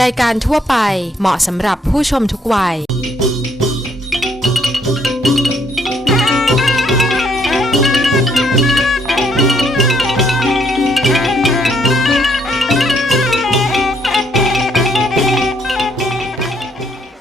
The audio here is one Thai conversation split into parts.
รายการทั่วไปเหมาะสำหรับผู้ชมทุกวัย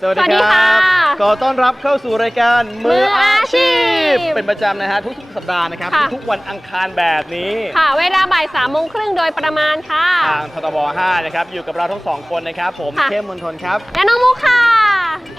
สวัสดีสวัสดีคค่ะรับขอต้อนรับเข้าสู่รายการมืออาชีพ เป็นประจำนะฮะทุกๆสัปดาห์นะครับ ค่ะ ทุกๆวันอังคารแบบนี้ค่ะ เวลาบ่ายสามโมงครึ่งโดยประมาณค่ะ ทางททบ5นะครับอยู่กับเราทั้งสองคนนะครับ ผมค่ะ เข้มมนทนครับ และน้องมุกค่ะ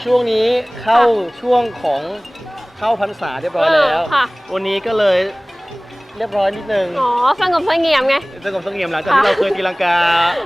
ช่วงนี้เข้าช่วงของเข้าพรรษาเรียบร้อยแล้ว เออค่ะ วันนี้ก็เลยเรียบร้อยนิดนึงอ๋อสงบเสงี่ยมไง สงบเสงี่ยมหลังจากค่ะที่เราเคยตีลังกา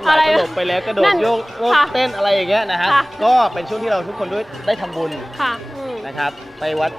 หลายอะไรตลบไปแล้วกระโดนั่ดนโยกโลดค่ะเต้นอะไรอย่างเงี้ยนะฮะค่ะ ก็เป็นช่วงที่เราทุกคนด้วยได้ทำบุญ ค่ะอืม นะครับ ไปวัด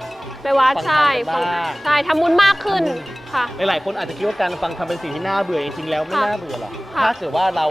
ไปวัดฟังธรรมใช่กันฟังบ้าง ใช่ทำบุญมากขึ้นทำบุญค่ะ หลายๆคนอาจจะคิดว่าการฟังทำเป็นสิ่งที่น่าเบื่อจริงๆแล้วไม่ค่ะน่าเบื่อหรอกค่ะ ถ้าเกิดว่าเรา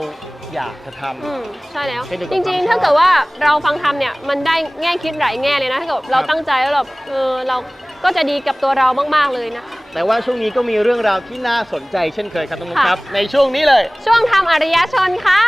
อยากจะทำ อืมใช่แล้วเช่นเดียวกับจริงความชอบๆถ้าเกิดว่าเราฟังธรรมเนี่ยมันได้แง่คิดหลายแง่เลยนะถ้าเกิดเราครับ ตั้งใจแล้วเราเออเราก็จะดีกับตัวเรามากๆเลยนะ แต่ว่าช่วงนี้ก็มีเรื่องราวที่น่าสนใจเช่นเคยครับน้องนุ๊กค่ะ ครับ ในช่วงนี้เลยช่วงทำอริยชนค่ะ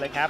เลยครับ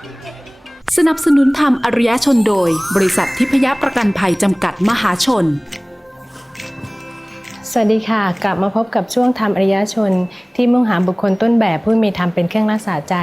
สนับสนุนธรรมอริยชนโดย บริษัททิพยประกันภัยจำกัดมหาชน สวัสดีค่ะ กลับมาพบกับช่วงธรรมอริยชน ที่มุ่งหาบุคคลต้นแบบผู้มีธรรมเป็นเครื่องรักษาใจ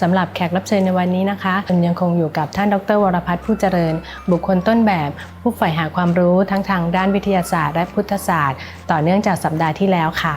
สำหรับแขกรับเชิญในวันนี้นะคะผมยังคงอยู่กับท่านดร วรพัฒน์ผู้เจริญ บุคคลต้นแบบ ผู้ใฝ่หาความรู้ทั้งทางด้านวิทยาศาสตร์ และพุทธศาสตร์ ต่อเนื่องจากสัปดาห์ที่แล้วค่ะ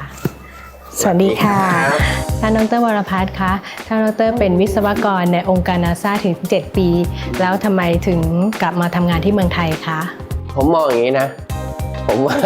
สวัสดีค่ะท่านดรวรพัฒน์คะท่านดรเป็นวิศวกรในองค์การนาซาถึง 7 ปี แล้วทำไมถึงกลับมาทำงานที่เมืองไทยคะผมมองอย่างนี้นะ ผมว่า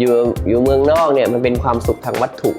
อยู่อยู่เมืองนอกเนี่ยมันเป็นความสุขทางวัตถุ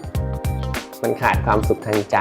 มันขาดความสุขทางใจ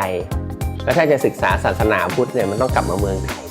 แล้วถ้าจะศึกษาศาสนาพุทธเนี่ยมันต้องกลับมาเมืองไทย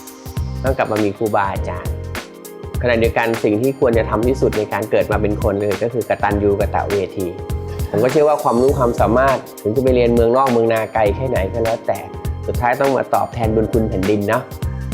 ต้องกลับมามีครูบาอาจารย์ขณะเดียวกันสิ่งที่ควรจะทำที่สุดในการเกิดมาเป็นคนเลยก็คือกตัญญูกตเวที ผมก็เชื่อว่าความรู้ความสามารถถึงจะไปเรียนเมืองนอกเมืองนาไกลแค่ไหนก็แล้วแต่สุดท้ายต้องมาตอบแทนบุญคุณแผ่นดินเนาะ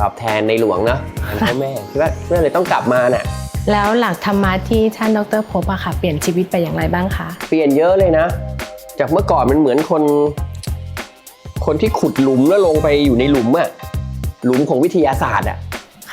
ตอบแทนในหลวงเนาะแทนพ่อแม่คิดว่าเพื่อเลยต้องกลับมาน่ะแล้วหลักธรรมะที่ท่านดรพบอะค่ะเปลี่ยนชีวิตไปอย่างไรบ้างคะเปลี่ยนเยอะเลยนะ จากเมื่อก่อนมันเหมือนคน คนที่ขุดหลุมแล้วลงไปอยู่ในหลุมอะหลุมของวิทยาศาสตร์อะ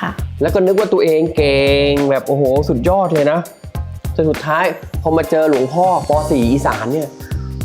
ค่ะ แล้วก็นึกว่าตัวเองเก่งแบบโอ้โหสุดยอดเลยนะจนสุดท้ายพ อมาเจอหลวงพ่อป .4 อีสานเนี่ย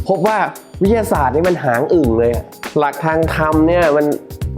พบว่าวิทยาศาสตร์นี่มันหางอึ่งเลยอะหลักทางธรรมเนี่ยมัน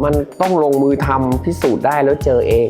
มันต้องลงมือทำพิสูจน์ได้แล้วเจอเอง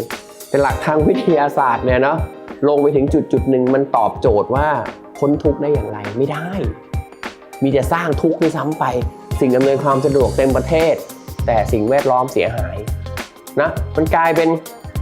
แต่หลักทางวิทยาศาสตร์เนี่ยเนาะลงไปถึงจุดจุดหนึ่งมันตอบโจทย์ว่าพ้นทุกข์ได้อย่างไรไม่ได้ มีแต่สร้างทุกข์ด้วยซ้ำไป สิ่งอำนวยความสะดวกเต็มประเทศ แต่สิ่งแวดล้อมเสียหายนะมันกลายเป็น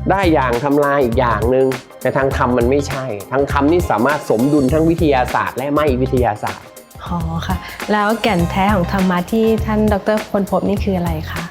ได้อย่างทำลายอีกอย่างหนึ่งแต่ทางธรรมมันไม่ใช่ ทางธรรมนี่สามารถสมดุลทั้งวิทยาศาสตร์ และไม่วิทยาศาสตร์อ๋อค่ะ แล้วแก่นแท้ของธรรมะที่ท่านดรค้นพบนี่คืออะไรคะ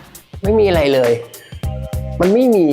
ไม่มีอะไรเลย มันไม่มี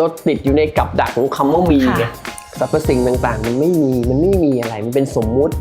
รถติดอยู่ในกับดักของคำว่ามีไงค่ะสรรพสิ่งต่างๆ มันไม่มีมันไม่มีอะไร มันเป็นสมมุติ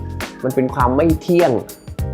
มันเป็นความไม่เที่ยง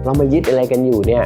เรามายึดอะไรกันอยู่เนี่ย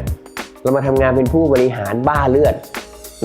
เรามาทำงานเป็นผู้บริหารบ้าเลือด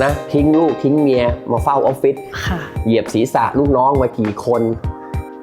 นะทิ้งลูกทิ้งเมียมาเฝ้าออฟฟิศค่ะเหยียบศีรษะลูกน้องมากี่คน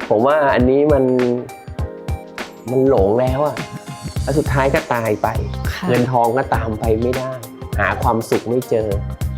ผมว่าอันนี้มันมันหลงแล้วอะแล้วสุดท้ายก็ตายไปค่ะเงินทองก็ตามไปไม่ได้ หาความสุขไม่เจอ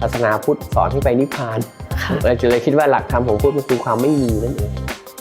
ศาสนาพุทธสอนให้ไปนิพพานค่ะเราจะเลยคิดว่าหลักธรรมของพุทธมันคือความไม่มีนั่นเอง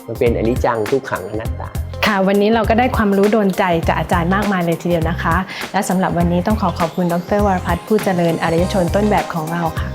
มันเป็นอนิจจังทุกขังอนัตตา ค่ะ วันนี้เราก็ได้ความรู้โดนใจจากอาจารย์มากมายเลยทีเดียวนะคะ และสำหรับวันนี้ต้องขอขอบคุณดรวรพัฒน์ผู้เจริญอริยชนต้นแบบของเราค่ะ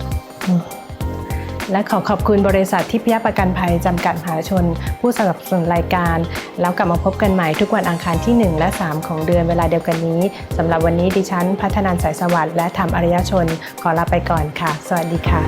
และขอขอบคุณบริษัททิพยประกันภัยจำกัดมหาชน ผู้สนับสนุนรายการ แล้วกลับมาพบกันใหม่ทุกวันอังคารที่ 1 และ 3 ของเดือนเวลาเดียวกันนี้สำหรับวันนี้ดิฉัน พัฒนานสายสวัสดิ์และธรรมอริยชน ขอลาไปก่อนค่ะ สวัสดีค่ะ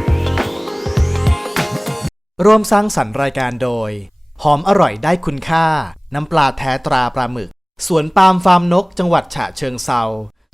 ร่วมสร้างสรรค์รายการโดย หอมอร่อยได้คุณค่า น้ำปลาแท้ตราปลาหมึก สวนปาล์มฟาร์มนกจังหวัดฉะเชิงเซา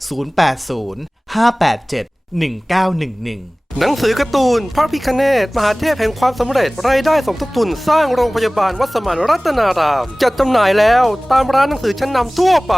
080 587 1911หนังสือการ์ตูน พระพิคเนตมหาเทพแห่งความสำเร็จ รายได้สมทบทุนสร้างโรงพยาบาลวัดสมานรัตนาราม จัดจำหน่ายแล้วตามร้านหนังสือชั้นนำทั่วไป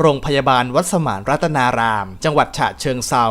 โรงพยาบาลวัดสมานรัตนาราม จังหวัดฉะเชิงเซา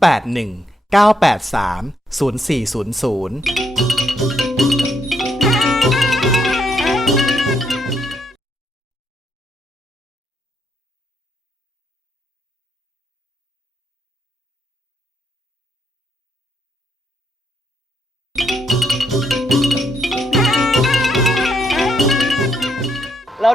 081 983 0400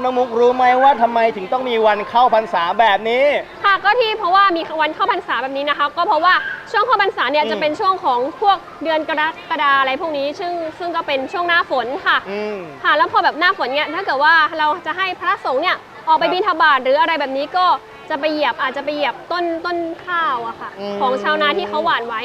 น้องมุกรู้ไหมว่าทำไมถึงต้องมีวันเข้าพรรษาแบบนี้ ค่ะก็ที่เพราะว่ามีวันเข้าพรรษาแบบนี้นะคะ ก็เพราะว่าช่วงเข้าพรรษาเนี่ยอืมจะเป็นช่วงของพวกเดือนกรกฎาอะไรพวกนี้ ซึ่งซึ่งก็เป็นช่วงหน้าฝนค่ะอืม ค่ะแล้วพอแบบหน้าฝนเนี่ยถ้าเกิดว่าเราจะให้พระสงฆ์เนี่ยออกไปครับบิณฑบาตหรืออะไรแบบนี้ก็จะไปเหยียบอาจจะไปเหยียบต้นต้นข้าวอะค่ะ อืม ของชาวนาที่เขาหว่านไว้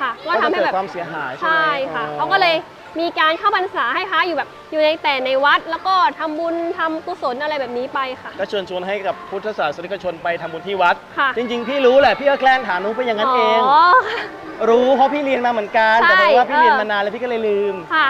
ค่ะ ก็ทำให้เกิแบดบความเสียหายใช่ไหมใช่ค่ะอ๋อ เขาก็เลย มีการเข้าพรรษาให้พระอยู่แบบอยู่ในแต่ในวัด แล้วก็ทำบุญทำกุศลอะไรแบบนี้ไปค่ะ ก็เชิญชวนให้กับพุทธศาสนิกชนไปทำบุญที่วัด ค่ะ จริง ๆ พี่รู้แหละพี่ก็แกล้งถามนุ้งไปอย่างนั้นเอง อ๋อ รู้เพราะพี่เรียนมาเหมือนกันใช่แต่เพราะว่าพี่เออ เรียนมานานแล้วพี่ก็เลยลืม ค่ะ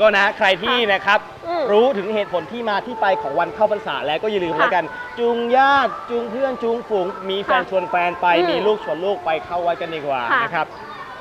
ก็นะใครที่นะครับ อืมรู้ถึงเหตุผลที่มาที่ไปของวันเข้าพรรษาแล้วก็อย่าลืมค่ะแล้วกัน จูงญาติจูงเพื่อนจูงฝูงมีแฟนค่ะชวนแฟนไปอืมมีลูกชวนลูกไปเข้าวัดกันดีกว่าค่ะ นะครับ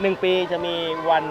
หนึ่งปีจะมีวัน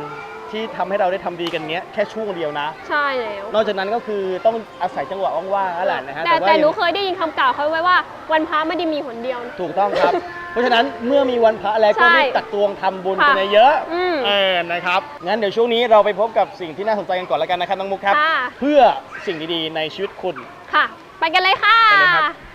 ที่ทำให้เราได้ทำดีกันเนี้ยแค่ช่วงเดียวนะ ใช่แล้วนอกจากนั้นก็คือต้องอาศัยจังหวะว่างๆนั่นแหละนะฮะแต่ว่าแต่หนูยังเคยได้ยินคำกล่าวเขาไว้ว่าวันพระไม่ได้มีหนเดียวนะ ถูกต้องครับ เพราะฉะนั้นเมื่อมีวันพระแล้วก็ใช่รีบตักตวงทำบุญค่ะกันเยอะอืมเออนะครับ งั้นเดี๋ยวช่วงนี้เราไปพบกับสิ่งที่น่าสนใจกันก่อนแล้วกันนะครับน้องมุกครับ ค่ะ เพื่อสิ่งดีๆในชีวิตคุณ ค่ะ ไปกันเลยค่ะ ไปเลยครับโอ้โห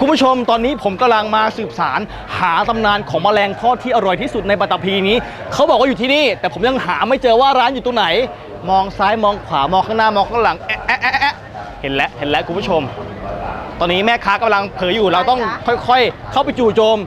คุณผู้ชมตอนนี้ผมกำลังมาสืบสารหาตำนานของแมลงทอดที่อร่อยที่สุดในปัตตภีนี้ เขาบอกว่าอยู่ที่นี่ แต่ผมยังหาไม่เจอว่าร้านอยู่ตรงไหน มองซ้ายมองขวามองข้างหน้ามองข้างหลังแอะแอะแอะแอะเห็นแล้วเห็นแล้วคุณผู้ชม ตอนนี้แม่ค้ากำลังเผยอยู่เราต้องค่อย ๆ เข้าไปจู่โจม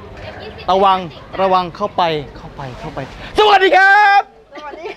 ระวังระวังเข้าไปเข้าไปเข้าไป สวัสดีครับสวัสดี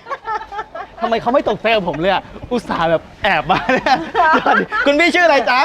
ทำไมเขาไม่ตกใจกับผมเลยอะอุตส่าห์แบบแอบมาเนี่ยสวัสดีคุณพี่ชื่ออะไรจ๊ะ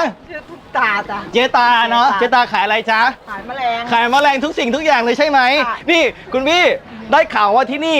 ตาจ้ะ เจตาเนาะเจเจตา ตาขายอะไรจ๊ะ ขายแมลง ขายแมลงทุกสิ่งทุกอย่างเลยใช่ไหม ค่ะ นี่คุณพี่ได้ข่าวว่าที่นี่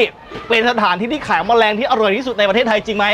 เป็นสถานที่ที่ขายแมลงที่อร่อยที่สุดในประเทศไทยจริงไหม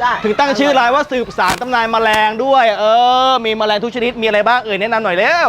ได้ถึงตั้งชื่อร้านว่าสืบสารตำนานแมลงด้วย เออ มีแมลงทุกชนิดมีอะไรบ้างเอ่ยแนะนำหน่อยเร็ว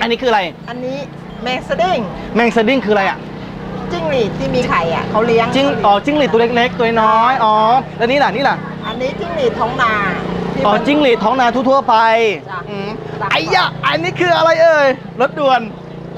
อันนี้คืออะไร อันนี้แมงสดิ้งแมงสดิ้งคืออะไรอะ จิ้งหรีดที่มีไข่อะเขาเลี้ยงจิ้ง อ๋อ จิ้งหรีดตัวเล็กๆ ตัวน้อย อ๋อ แล้วนี่ล่ะ นี่ล่ะ อันนี้จิ้งหรีดท้องนา ที่อ๋อมัน จิ้งหรีดท้องนาทั่วๆไปจ้ะ อืมจ้ะไอ้ยะอันนี้คืออะไรเอ่ยรถด่วน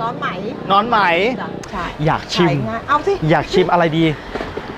ร้อนไหมนอนไหม จ้ะใช่อยากชิม ขายง่ายเอาสิอยากชิมอะไรดี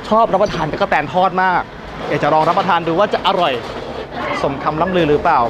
ชอบรับประทานตะกแตนทอดมากอยากจะลองรับประทานดูว่าจะอร่อย สมคำล่ำลือหรือเปล่า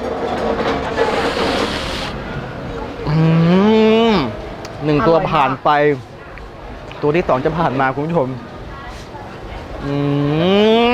อืมหนึ่งตัวผ่านไป ตัวที่สองจะผ่านมาคุณผู้ชมอืม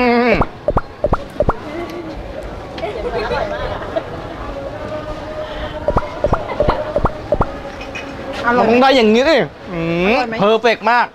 อร่มัอยนได้อย่างนี้ดิอืมอร่อยไหม เพอร์เฟกมาก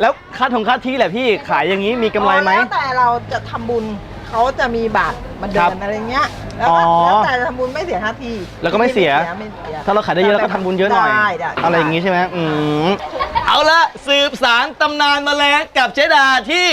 แล้วค่าทงค่าที่แหละพี่ขายอย่างนี้มีกำไรไหม แล้วแต่เราจะทำบุญเขาจะมีบาทมาคเดิรับนอะไรเงี้ยแล้วอ๋อก็แล้วแต่จะทำบุญไม่เสียค่าที่แล้วก็ไม่เสีย ไม่เสียถ้าเราขายได้เยอะเราก็ทำบุญเยอะหน่อย ได้ได้อะไรอย่างงี้ใช่ไหมอืมเอาละสืบสารตำนานแมลงกับเจดาที่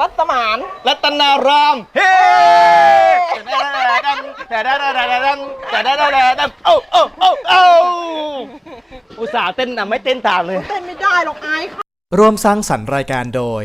วัดสมานรัตนาราม เฮ้แต่ได้ได้ได้ได้แต่ได้ได้ได้ได้โอ้โอ้โอ้โอ้อุตส่าห์เต้นนะไม่เต้นตามเลย เต้นไม่ได้หรอกอายเขาร่วมสร้างสรรค์รายการโดย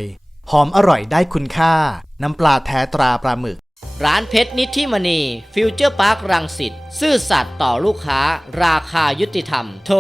หอมอร่อยได้คุณค่า น้ำปลาแท้ตราปลาหมึก ร้านเพชรนิธิมณี ฟิวเจอร์พาร์ครังสิตซื่อสัตย์ต่อลูกค้า ราคายุติธรรม โทร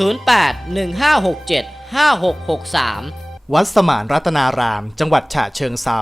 0815675663 วัดสมานรัตนาราม จังหวัดฉะเชิงเซา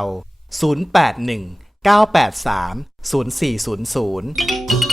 081 983 0400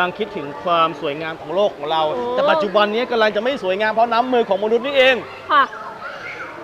ลังคิดถึงความสวยงามของโลกของเรา โอ้ แต่ปัจจุบันนี้กำลังจะไม่สวยงามเพราะน้ำมือของมนุษย์นี่เอง ค่ะ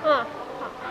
อะ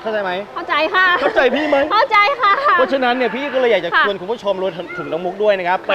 เข้าใจไหม เข้าใจค่ะ เข้าใจพี่ไหม เข้าใจค่ะ เพราะฉะนั้นเนี่ยพี่ก็เลยอยากจะค่ะชวนคุณผู้ชมรวมถึงน้องมุกด้วยนะครับ ไป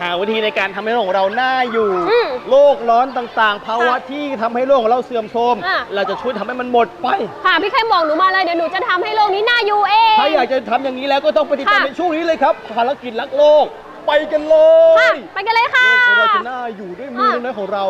หาวิธีในการทำให้โลกของเราน่าอยู่ อืมโลกร้อนต่างๆ ภาวะค่ะที่ทำให้โลกของเราเสื่อมโทรมอะ เราจะช่วยทำให้มันหมดไป ค่ะพี่เคมบอกหนูมาเลยเดี๋ยวหนูจะทำให้โลกนี้น่าอยู่เอง ถ้าอยากจะทำอย่างนี้แล้วก็ต้องไปติดตามค่ะ ในช่วงนี้เลยครับภารกิจรักโลก ไปกันเลค่ะยไปกันเลยค่ะ โลกของเราจะน่าอยู่ด้วยมือค่ะน้อยๆของเรา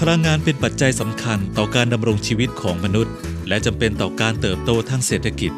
พลังงานเป็นปัจจัยสำคัญต่อการดำรงชีวิตของมนุษย์ และจำเป็นต่อการเติบโตทางเศรษฐกิจ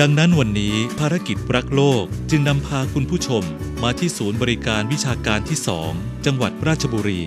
ดังนั้นวันนี้ภารกิจรักโลกจึงนำพาคุณผู้ชมมาที่ศูนย์บริการวิชาการที่ 2 จังหวัดราชบุรี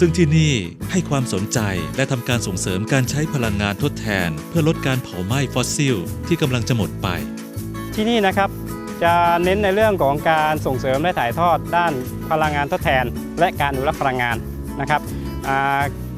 ซึ่งที่นี่ให้ความสนใจและทำการส่งเสริมการใช้พลังงานทดแทน เพื่อลดการเผาไหม้ฟอสซิล ที่กำลังจะหมดไป ที่นี่นะครับจะเน้นในเรื่องของการส่งเสริมและถ่ายทอดด้านพลังงานทดแทน และการอนุรักษ์พลังงานนะครับ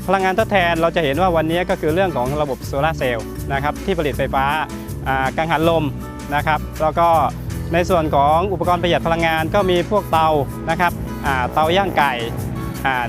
พลังงานทดแทนเราจะเห็นว่าวันนี้ก็คือเรื่องของระบบโซลาร์เซลล์นะครับที่ผลิตไฟฟ้าอ่ากังหันลมนะครับแล้วก็ในส่วนของอุปกรณ์ประหยัดพลังงานก็มีพวกเตานะครับเตาย่างไก่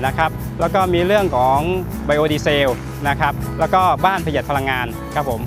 นะครับแล้วก็มีเรื่องของไบโอดีเซลนะครับแล้วก็บ้านประหยัดพลังงานครับผม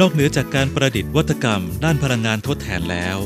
นอกเหนือจากการประดิษฐ์วัตกรรม ด้านพลังงานทดแทนแล้ว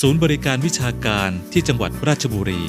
ศูนย์บริการวิชาการที่จังหวัดราชบุรี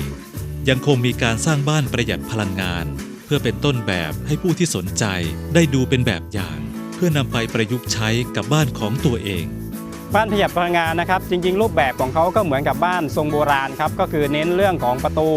ยังคงมีการสร้างบ้านประหยัดพลังงาน เพื่อเป็นต้นแบบให้ผู้ที่สนใจได้ดูเป็นแบบอย่าง เพื่อนำไปประยุกต์ใช้กับบ้านของตัวเองบ้านประหยัดพลังงานนะครับจริง ๆ รูปแบบของเขาก็เหมือนกับบ้านทรงโบราณครับก็คือเน้นเรื่องของประตู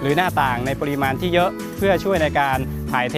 หรือหน้าต่างในปริมาณที่เยอะเพื่อช่วยในการถ่ายเท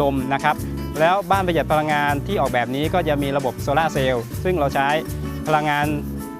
ลมนะครับแล้วบ้านประหยัดพลังงานที่ออกแบบนี้ก็จะมีระบบโซลาเซลล์ซึ่งเราใช้พลังงาน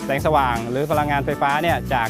แสงสว่าง หรือพลังงานไฟฟ้าเนี่ยจาก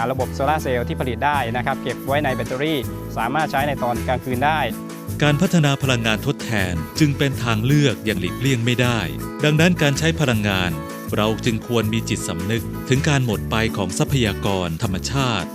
าระบบโซลาเซลล์ที่ผลิตได้นะครับเก็บไว้ในแบตเตอรี่ สามารถใช้ในตอนกลางคืนได้ การพัฒนาพลังงานทดแทนจึงเป็นทางเลือกอย่างหลีกเลี่ยงไม่ได้ ดังนั้นการใช้พลังงาน เราจึงควรมีจิตสำนึกถึงการหมดไปของทรัพยากรธรรมชาติ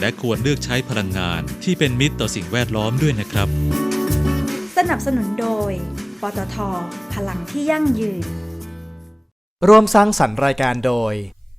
และควรเลือกใช้พลังงานที่เป็นมิตรต่อสิ่งแวดล้อมด้วยนะครับ สนับสนุนโดย ปตท พลังที่ยั่งยืน ร่วมสร้างสรรค์รายการโดย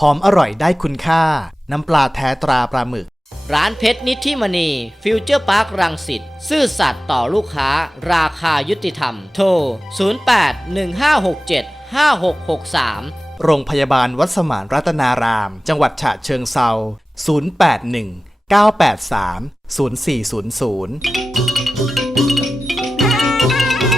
หอมอร่อยได้คุณค่า น้ำปลาแท้ตราปลาหมึก ร้านเพชรนิธิมณีฟิวเจอร์พาร์ครังสิตซื่อสัตย์ต่อลูกค้า ราคายุติธรรม โทร 0815675663 โรงพยาบาลวัดสมานรัตนาราม จังหวัดฉะเชิงเซา 081 983 0400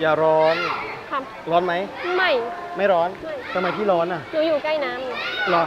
อย่าร้อนค่ะร้อนไหม ไม่ ไม่ร้อน ไม่ ทำไมพี่ร้อนอะ หนูอยู่ใกล้น้ำอยู่รอ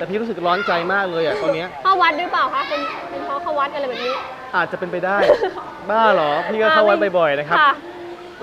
แต่พี่รู้สึกร้อนใจมากเลยอะตอนเนี้ยเข้าวัดหรือเปล่าคะเป็นเป็นเพราะเข้าวัดอะไรแบบนี้ อาจจะเป็นไปได้ บ้าเหรอ พี่ก็เข้าวัดบ่อยๆนะครับค่ะ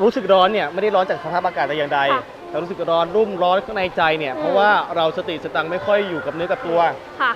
รู้สึกร้อนเนี่ยไม่ได้ร้อนจากสภาพอากาศแต่อย่างใด ค่ะแต่รู้สึกร้อนรุ่มร้อนข้างในใจเนี่ยอืมเพราะว่าเราสติสตังค์ไม่ค่อยอยู่กับเนื้อกับตัว ค่ะ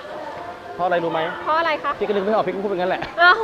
เพราะอะไรรู้ไหมเพราะอะไรคะพี่ก็นึกไม่ออกพี่ก็พูดเป็นงั้นแหละ อ้าว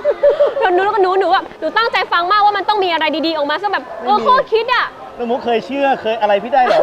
หนูหนูหนูแบบหนูตั้งใจฟังมากว่ามันต้องมีอะไรดีๆออกมาซะแบบเออไม่มี โคตรคิดอะ น้องมุกเคยเชื่อเคยอะไรพี่ได้เหรอ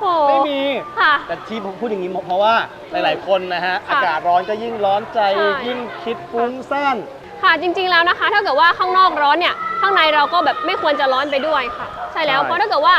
โอ้ไม่มี ค่ะ แต่ที่ผมพูดอย่างนี้เพราะว่าหลาย ๆ คนนะฮะ ค่ะอากาศร้อนก็ยิ่งร้อนใจใช่ ยิ่งคิดฟุ้งซ่านค่ะจริงๆแล้วนะคะ ถ้าเกิดว่าข้างนอกร้อนเนี่ยข้างในเราก็แบบไม่ควรจะร้อนไปด้วยค่ะ ใช่แล้วใช่เพราะถ้าเกิดว่า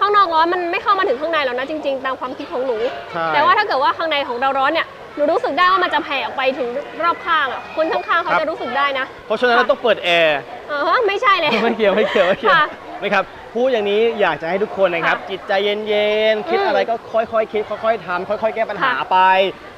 ข้างนอกร้อนมันไม่เข้ามาถึงข้างในหรอกนะจริง ๆ ตามความคิดของหนู ใช่แต่ว่าถ้าเกิดว่าข้างในของเราร้อนเนี่ยหนูรู้สึกได้ว่ามันจะแผ่ออกไปถึงรอบข้างอะคนข้างๆเขาจะรู้สึกได้นะเพราะฉะนั้นเราต้องเปิดแอร์ เออไม่ใช่เลย ไม่เกี่ยวไม่เกี่ยวไม่เกี่ยวค่ะ นะครับ พูดอย่างนี้อยากจะให้ทุกคนนะครับค่ะจิตใจเย็นๆคิดอืมอะไรก็ค่อยๆคิดค่อยๆทำค่อย ๆ แก้ปัญหาค่ะไป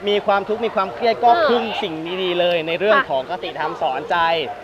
มีความทุกข์มีความเครียดก็อืมพึ่งสิ่งดีๆเลย ในเรื่องค่ะของคติธรรมสอนใจ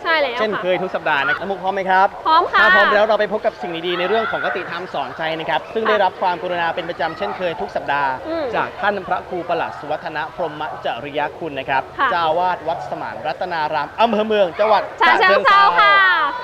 ใช่แล้วเช่นค่ะเคยทุกสัปดาห์นะครับน้ำมุกพร้อมไหมครับพร้อมค่ะถ้าพร้อมแล้วเราไปพบกับสิ่งดีๆในเรื่องของคติธรรมสอนใจนะครับซึ่งค่ะได้รับความกรุณาเป็นประจำเช่นเคยทุกสัปดาห์อืมจากท่านพระครูประหลัดสุวัฒนพรหมจริยคุณนะครับค่ะเจ้าอาวาดวัดสมานรัตนารามอำเภอเมืองจังหวัดฉะเชิงเทราค่ะ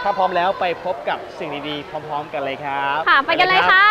ถ้าพร้อมแล้วไปพบกับสิ่งดีๆพร้อม ๆ กันเลยครับค่ะไปกันเลยรับค่ะ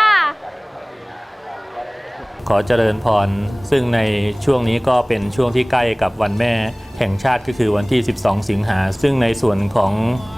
ขอเจริญพร ซึ่งในช่วงนี้ก็เป็นช่วงที่ใกล้กับวันแม่แห่งชาติก็คือวันที่ 12 สิงหา ซึ่งในส่วนของ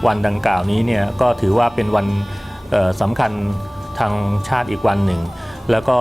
วันดังกล่าวนี้เนี่ยก็ถือว่าเป็นวันเอ่อสำคัญทางชาติอีกวันหนึ่ง แล้วก็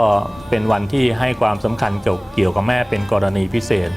เป็นวันที่ให้ความสำคัญเกี่ยวเกี่ยวกับแม่เป็นกรณีพิเศษ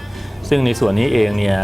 ซึ่งในส่วนนี้เองเนี่ย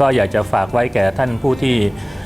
ก็อยากจะฝากไว้แก่ท่านผู้ที่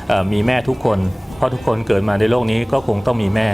เอ่อมีแม่ทุกคน เพราะทุกคนเกิดมาในโลกนี้ก็คงต้องมีแม่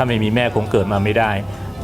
ถ้าไม่มีแม่คงเกิดมาไม่ได้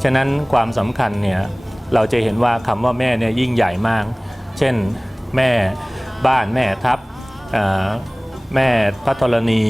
ฉะนั้นความสำคัญเนี่ยเราจะเห็นว่าคำว่าแม่เนี่ยยิ่งใหญ่มาก เช่นแม่บ้านแม่ทัพแม่พระธรณี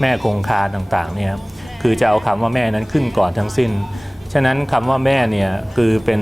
แม่คงคาต่างๆเนี่ยคือจะเอาคำว่าแม่นั้นขึ้นก่อนทั้งสิ้น ฉะนั้นคำว่าแม่เนี่ยคือเป็น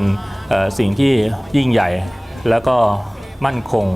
สิ่งที่ยิ่งใหญ่แล้วก็มั่นคง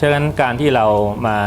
ฉะนั้นการที่เรามา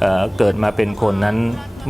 เเกิดมาเป็นคนนั้น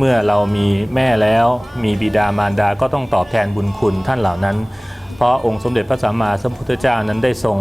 เมื่อเรามีแม่แล้วมีบิดามารดาก็ต้องตอบแทนบุญคุณท่านเหล่านั้น เพราะองค์สมเด็จพระสัมมาสัมพุทธเจ้านั้นได้ทรง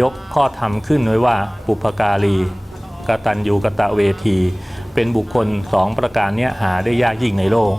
ยกข้อธรรมขึ้นไว้ว่าปุพการีกตัญญูกตะเวที เป็นบุคคลสองประการนี้หาได้ยากยิ่งในโลก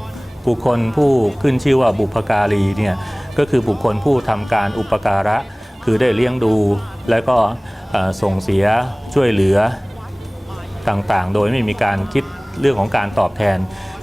บุคคลผู้ขึ้นชื่อว่าบุพการีเนี่ยก็คือบุคคลผู้ทำการอุปการะ คือได้เลี้ยงดูและก็ส่งเสียช่วยเหลือต่างๆ โดยไม่มีการคิด เรื่องของการตอบแทน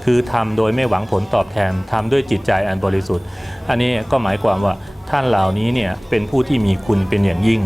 คือทำโดยไม่หวังผลตอบแทนทำด้วยจิตใจอันบริสุทธิ์ อันนี้ก็หมายความว่าท่านเหล่านี้เนี่ยเป็นผู้ที่มีคุณเป็นอย่างยิ่ง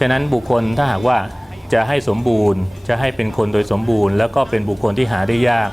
ฉะนั้นบุคคลถ้าหากว่าจะให้สมบูรณ์ จะให้เป็นคนโดยสมบูรณ์ แล้วก็เป็นบุคคลที่หาได้ยาก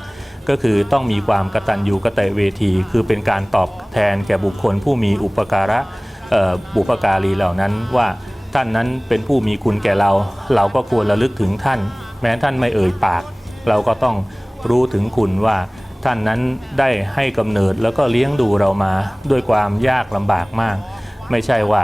ก็คือต้องมีความกตัญญูกตเวที คือเป็นการตอบแทนแก่บุคคลผู้มีอุปการะบุปการีเหล่านั้นว่าท่านนั้นเป็นผู้มีคุณแก่เรา เราก็ควรระลึกถึงท่าน แม้ท่านไม่เอ่ยปาก เราก็ต้อง รู้ถึงคุณว่าท่านนั้นได้ให้กำเนิดแล้วก็เลี้ยงดูเรามาด้วยความยากลำบากมาก ไม่ใช่ว่า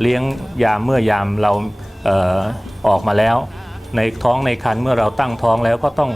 เลี้ยงยามเมื่อยามเราเออออกมาแล้ว ในท้องในครรภ์เมื่อเราตั้งท้องแล้วก็ต้อง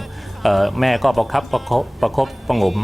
ออแม่ก็ประคับประคบประคบประงม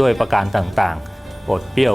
ด้วยประการต่างๆ อดเปรี้ยว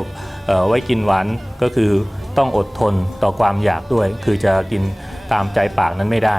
ไว้กินหวานก็คือต้องอดทนต่อความอยากด้วย คือจะกินตามใจปากนั้นไม่ได้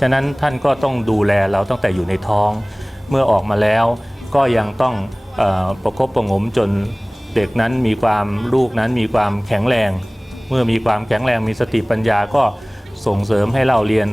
ฉะนั้นท่านก็ต้องดูแลเราตั้งแต่อยู่ในท้อง เมื่อออกมาแล้ว ก็ยังต้องอประคบประงมจนเด็กนั้นมีความลูกนั้นมีความแข็งแรง เมื่อมีความแข็งแรงมีสติปัญญาก็ส่งเสริมให้เราเรียน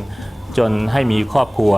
จนให้มีครอบครัว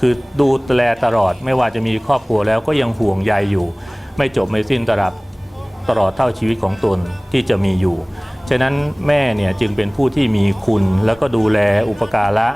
คือดูแลตลอดไม่ว่าจะมีครอบครัวแล้วก็ยังห่วงใยอยู่ ไม่จบไม่สิ้นตราบตลอดเท่าชีวิตของตนที่จะมีอยู่ ฉะนั้นแม่เนี่ยจึงเป็นผู้ที่มีคุณแล้วก็ดูแลอุปการะ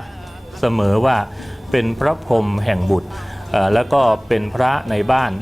เสมอว่าเป็นพระพรหมแห่งบุตร แล้วก็เป็นพระในบ้าน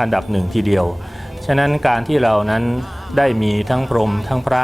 อันดับหนึ่งทีเดียว ฉะนั้นการที่เรานั้นได้มีทั้งพรหมทั้งพระ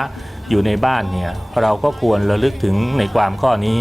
อยู่ในบ้านเนี่ยเราก็ควรระลึกถึงในความข้อนี้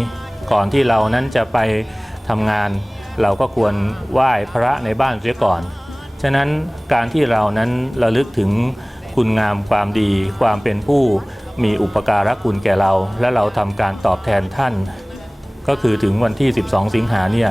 ก่อนที่เรานั้นจะไปทำงาน เราก็ควรไหว้พระในบ้านเสียก่อน ฉะนั้นการที่เรานั้นระลึกถึงคุณงามความดี ความเป็นผู้มีอุปการะคุณแก่เรา และเราทำการตอบแทนท่าน ก็คือถึงวันที่ 12 สิงหาเนี่ย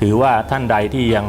ถือว่าท่านใดที่ยัง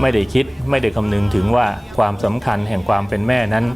ไม่ได้คิดไม่ได้คำนึงถึงว่าความสำคัญแห่งความเป็นแม่นั้น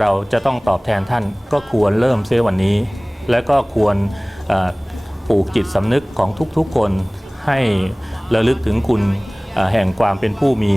เราจะต้องตอบแทนท่านก็ควรเริ่มเสียวันนี้ และก็ควรปลูกจิตสำนึกของทุกๆคนให้ระลึกถึงคุณแห่งความเป็นผู้มี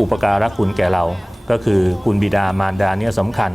อุปการะคุณแก่เรา ก็คือคุณบิดามารดาเนี่ยสำคัญ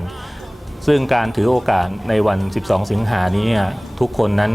ซึ่งการถือโอกาสในวัน 12 สิงหานี้เนี่ยทุกคนนั้น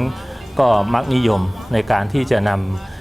ก็มักนิยมในการที่จะนำ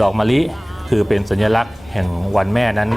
ดอกมะลิคือเป็นสัญลักษณ์แห่งวันแม่นั้น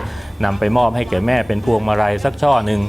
นำไปมอบให้แก่แม่เป็นพวงมาลัยสักช่อหนึ่ง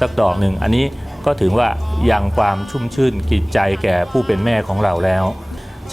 สักดอกหนึ่งอันนี้ก็ถือว่ายังความชุ่มชื่นกิจใจแก่ผู้เป็นแม่ของเราแล้ว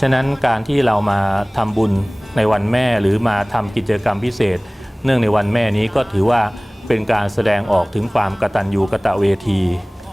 ฉะนั้นการที่เรามาทำบุญในวันแม่หรือมาทำกิจกรรมพิเศษ เนื่องในวันแม่นี้ก็ถือว่าเป็นการแสดงออกถึงความกตัญญูกะตะเวที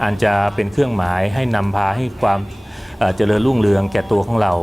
อันจะเป็นเครื่องหมายให้นำพาให้ความ เจริญรุ่งเรืองแก่ตัวของเรา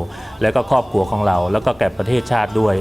และก็ครอบครัวของเรา แล้วก็แก่ประเทศชาติด้วย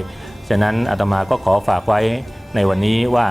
ฉะนั้นอาตมาก็ขอฝากไว้ในวันนี้ว่า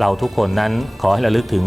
เราทุกคนนั้นขอให้ระลึกถึง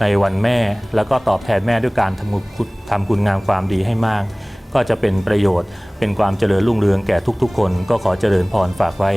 ในวันแม่ แล้วก็ตอบแทนแม่ด้วยการทำคุณทำคุณงามความดีให้มาก ก็จะเป็นประโยชน์ เป็นความเจริญรุ่งเรืองแก่ทุก ๆ คน ก็ขอเจริญพรฝากไว้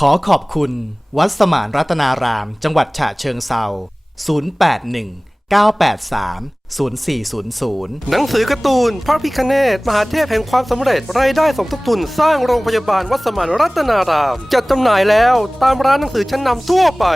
ขอขอบคุณ วัดสมานรัตนาราม จังหวัดฉะเชิงเซา081 983 0400 หนังสือการ์ตูน พระพิคเนตมหาเทพแห่งความสำเร็จ รายได้สมทบทุนสร้างโรงพยาบาลวัดสมานรัตนาราม จัดจำหน่ายแล้วตามร้านหนังสือชั้นนำทั่วไป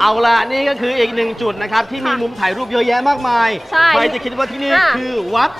เอาละนี่ก็คืออีกหนึ่งจุดนะครับ ที่มีมุมถ่ายรูปเยอะแยะมากมาย ใช่ใครจะคิดว่าที่นี่อะ คือวัด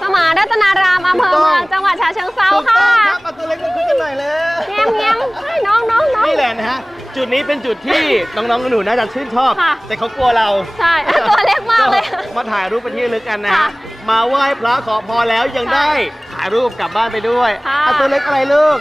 สมานรัตนารามอำเภอถูกต้องเมืองจังหวัดฉะเชิงเทราถูกค่ะต้องครับเอาตัวเล็กมาคุยกันหน่อยเลยเงี้ยงเงี้ยงให้น้องน้องน้อง นี่แหละนะฮะ จุดนี้เป็นจุดที่น้องๆหนูๆน่าจะชื่นชอบ ค่ะ แต่เขากลัวเราใช่ ตัวเล็กมากเลย มาถ่ายรูปเป็นที่ระลึกกันนะค่ะฮะมาไหว้พระขอพรแล้วยังใช่ได้ถ่ายรูปกลับบ้านไปด้วยค่ะเอาตัวเล็กอะไรลูก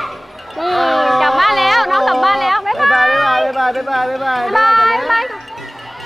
อืมกลับบ้านแล้วน้องกลับบ้านแล้วบ๊ายบายบ๊ายบายบ๊ายบายบ๊ายบายบ๊ายบายบ๊ายบายบ๊าย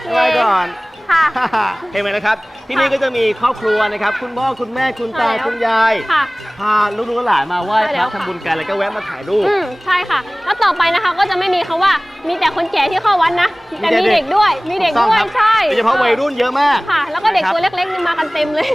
บ๊ายบายบาย บ๊ายบายก่อนค่ะ เห็นไหมนะครับ ที่นี่ก็จะมีครอบครัวนะครับ คุณพ่อคุณแม่คุณตาใช่แล้ว คุณยาย ค่ะ พาลูกๆหลานมาไหว้ใช่พแล้ระวค่ะ ทำบุญกันแล้วก็แวะมาถ่ายรูป อืมใช่ค่ะ แล้วต่อไปนะคะก็จะไม่มีคำว่ามีแต่คนแก่ที่เข้าวัดนะ แต่มีมีแต่เด็เด็กกด้วย มีเด็กถูต้องด้วยครับใช่โดยเฉพาะวัยรุ่นเยอะมากค่ะ แล้วก็เด็กนะครับ ตัวเล็กๆนี่มากันเต็มเลย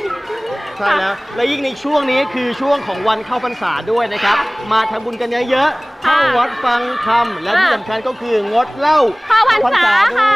ใช่แล้ว และยิ่งในช่วงนี้คือช่วงของวันเข้าพรรษาด้วยนะครับ มาทำบุญกันเยอะๆเข้าวัดฟังธรรมและที่ค่ะสำคัญก็คืองดเหล้าเข้าพรรษาด้วยค่ะ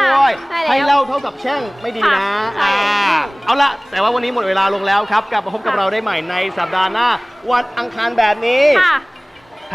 ใช่แล้วให้เหล้าเท่ากับแช่งไม่ดีนะค่ะใช่อ่าเอาละแต่ว่าวันนี้หมดเวลาลงแล้วครับกลับมาพบกับค่ะเราได้ใหม่ในสัปดาห์หน้า วันอังคารแบบนี้ค่ะ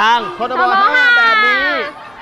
ทางพทบทบห้า5แบบนี้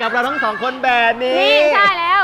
กับเราทั้งสองคนแบบนี้นี่ใช่แล้ว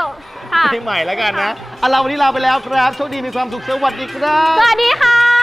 ค่ะที่ใหม่แล้วกันนะเอาเราวันนี้ลาไปแล้วครับโชคดีมีความสุขสวัสดีครับ สวัสดีค่ะ